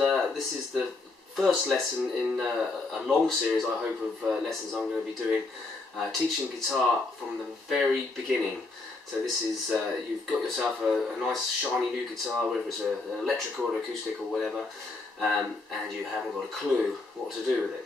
uh, this is the first lesson in uh, a long series, I hope, of uh, lessons I'm going to be doing uh, teaching guitar from the very beginning. So this is, uh, you've got yourself a, a, nice shiny new guitar, whether it's a, an electric or an acoustic or whatever, um, and you haven't got a clue what to do with it.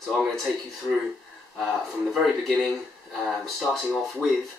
So I'm going to take you through uh, from the very beginning, um, starting off with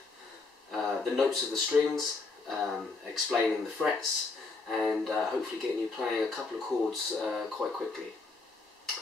the notes of the strings, um, explaining the frets, and uh, hopefully getting you playing a couple of chords uh, quite quickly.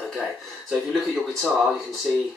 Okay, so if you look at your guitar, you can see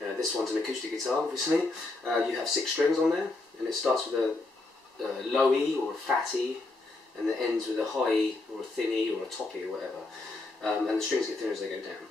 uh, this one's an acoustic guitar, obviously. Uh, you have six strings on there, and it starts with a, a low E or a fat E, and it ends with a high E or a thin E or a top E or whatever. Um, and the strings get thinner as they go down.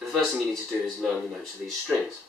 the first thing you need to do is learn the notes of these strings.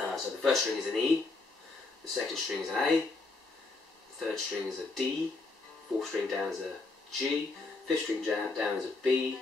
Uh, so the first string is an E, the second string is an A, the third string is a D, fourth string down is a G, fifth string down is a B,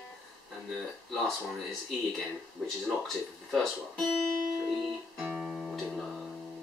and the last one is E again, which is an octave of the first one. So E,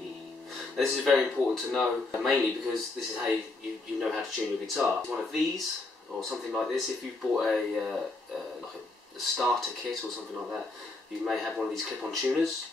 E. Now this is very important to know, mainly because this is how you, you, you, know how to tune your guitar. One of these, or something like this, if you've bought a, uh, uh, like a, a starter kit or something like that, you may have one of these clip-on tuners.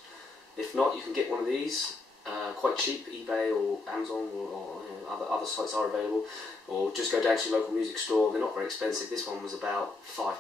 If not, you can get one of these uh, quite cheap, eBay or Amazon or, or you know, other, other sites are available, or just go down to your local music store, they're not very expensive, this one was about £5.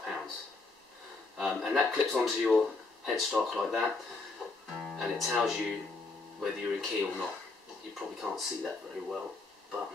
Um, and that clips onto your headstock like that, and it tells you whether you're in key or not. You probably can't see that very well, but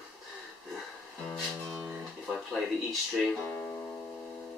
if I play the E string,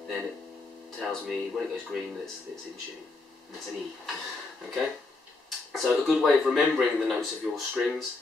then it tells me when it goes green that it's, it's in tune, it's an E. Okay? So a good way of remembering the notes of your strings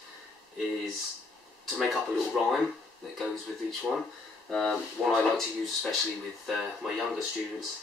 is to make up a little rhyme that goes with each one. Um, one I like to use especially with uh, my younger students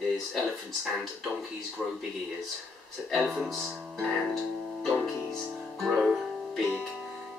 is elephants and donkeys grow big ears. So elephants and donkeys grow big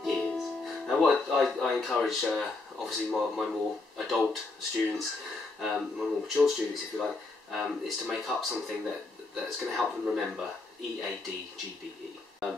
ears. Now what I, I encourage uh, obviously my, my, more adult students, um, my more mature students if you like, um, is to make up something that that's going to help them remember E A D G B E. Um,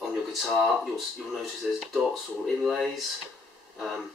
on your guitar, you'll you'll notice there's dots or inlays, um,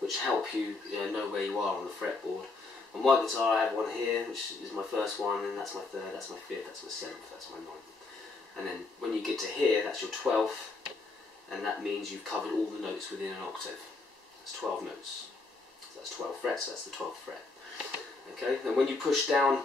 which help you, you know, know, where you are on the fretboard. On my guitar, I have one here, which is my first one, and that's my third, that's my fifth, that's my seventh, that's my ninth. And then when you get to here, that's your twelfth, and that means you've covered all the notes within an octave. That's 12 notes. So that's 12 frets, so that's the 12th fret. Okay, and when you push down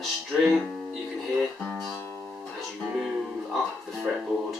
a string, you can hear as you move up the fretboard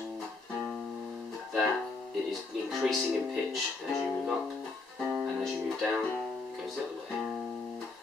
that it is increasing in pitch as you move up and as you move down it goes the other way.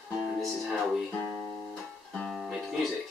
And this is how we make music.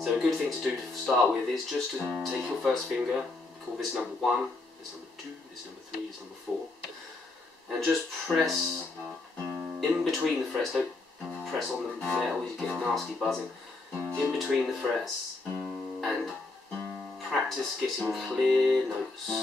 So a good thing to do to start with is just to take your first finger call this number one this number two this number three this number four and just press in between the frets. Don't press on the metal, you get nasty buzzing in between the frets and practice getting clear notes up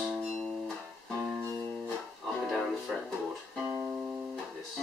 and down the fretboard like this.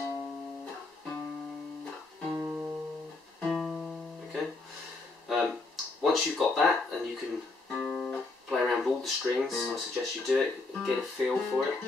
Okay. Um, once you've got that and you can play around with all the strings, I suggest you do it, get a feel for it,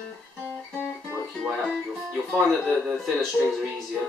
work your way up. You'll, you'll find that the, the thinner strings are easier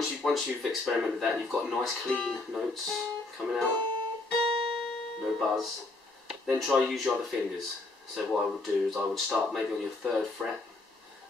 once you once you've experimented with that, you've got nice clean notes coming out, no buzz. Then try use your other fingers. So what I would do is I would start maybe on your third fret,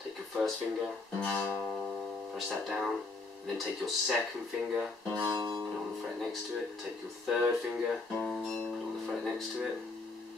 take your first finger, press that down, then take your second finger, put it on the fret next to it, take your third finger, put it on the fret next to it,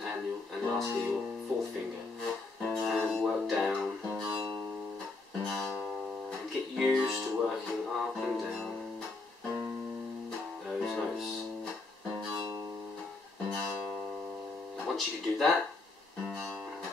and your, and lastly your fourth finger, and work down get used to working up and down those notes. And once you can do that,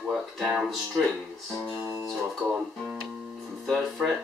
work down the strings. So I've gone from third fret,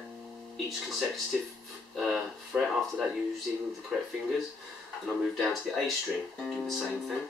each consecutive uh, fret after that using the correct fingers, and I move down to the A string, do the same thing.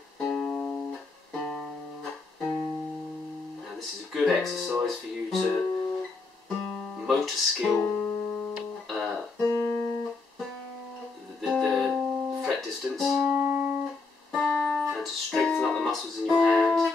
Now this is a good exercise for you to motor skill, distance and to strengthen up the muscles in your hand.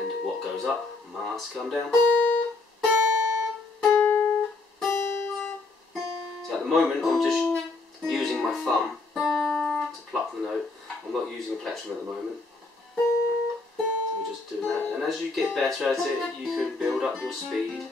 And what goes up must come down. So at the moment I'm just using my thumb to pluck the note. I'm not using the plectrum at the moment. So we just doing that. And as you get better at it, you can build up your speed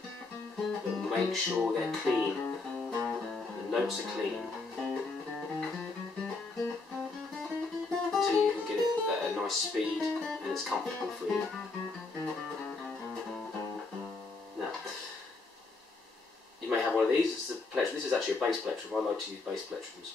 make sure they're clean. The notes are clean. So you can get it at a nice speed and it's comfortable for you. Now, you may have one of these. This is, a plectrum. this is actually a bass plectrum. I like to use bass plectrums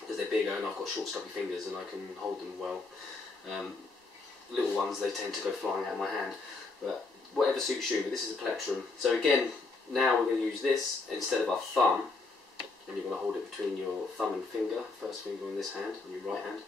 because they're bigger and I've got short stubby fingers and I can hold them well. Um, little ones they tend to go flying out of my hand but whatever suits you but this is a plectrum so again now we're going to use this instead of our thumb and you're going to hold it between your thumb and finger first finger on this hand on your right hand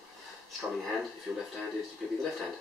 strumming hand if you're left handed it could be the left hand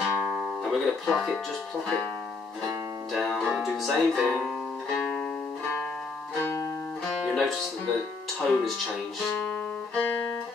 and we're going to pluck it just pluck it down and do the same thing you'll notice that the tone has changed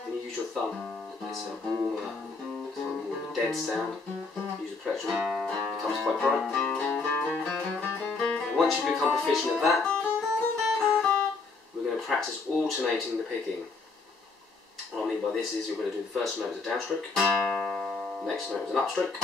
when you use your thumb it's a warmer of a dead sound. Use a plectrum, it becomes quite bright. Once you become proficient at that, we're going to practice alternating the picking. What I mean by this is you're going to do the first note as a downstroke, next note as an upstroke,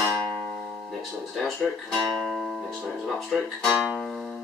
next note as a downstroke, next note as an upstroke,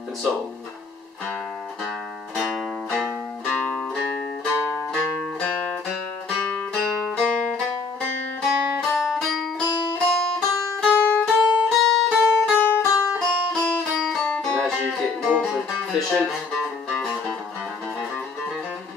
and so on. Proficient,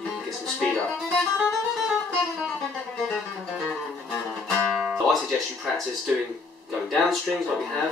you can get some speed up. So I suggest you practice doing going down strings like we have.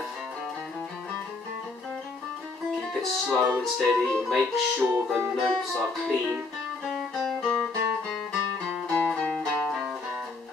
Keep it slow and steady and make sure the notes are clean.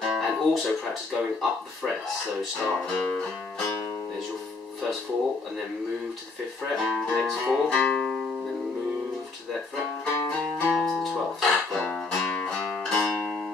And also practice going up the frets. So start. First four, and then move to the fifth fret. The next four, and then move to that fret up to the twelfth.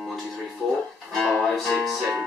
One, two, three, four, five, six, seven,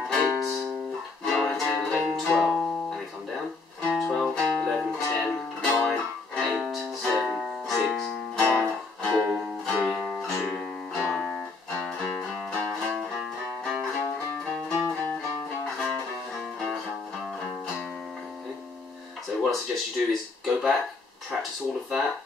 suggest you do is go back, practice all of that,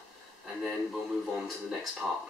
and then we'll move on to the next part.